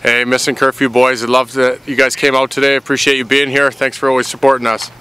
Hey, Missin Curfew boys. I love that you guys came out today. Appreciate you being here. Thanks for always supporting us.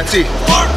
Getsy,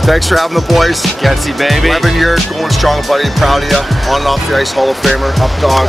thanks for having the boys. Getsy, baby. 11 years, going strong, buddy. Proud of you. On and off the ice, Hall of Famer, up dog.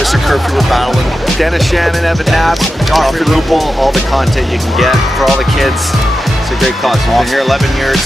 Mr. Curfew, we're battling. Dennis Shannon, Evan Knapp, Joffrey Lupul, all the content you can get for all the kids. It's a great cause. We've been here 11 years.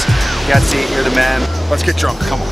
Getsy, you're the man. Let's get drunk. Come on.